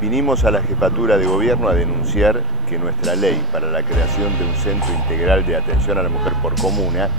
Vinimos a la jefatura de gobierno a denunciar que nuestra ley para la creación de un centro integral de atención a la mujer por comuna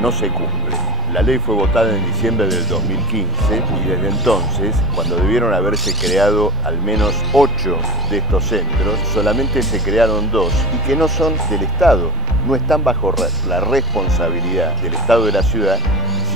no se cumple. La ley fue votada en diciembre del 2015 y desde entonces, cuando debieron haberse creado al menos ocho de estos centros, solamente se crearon dos y que no son del Estado, no están bajo la responsabilidad del Estado de la ciudad,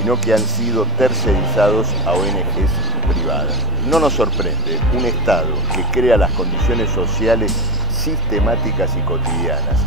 sino que han sido tercerizados a ONGs privadas. No nos sorprende un Estado que crea las condiciones sociales sistemáticas y cotidianas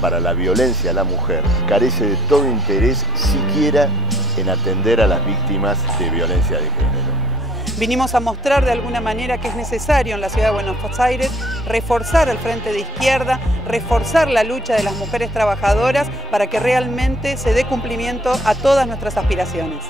para la violencia a la mujer carece de todo interés siquiera en atender a las víctimas de violencia de género. Vinimos a mostrar de alguna manera que es necesario en la ciudad de Buenos Aires reforzar el frente de izquierda, reforzar la lucha de las mujeres trabajadoras para que realmente se dé cumplimiento a todas nuestras aspiraciones.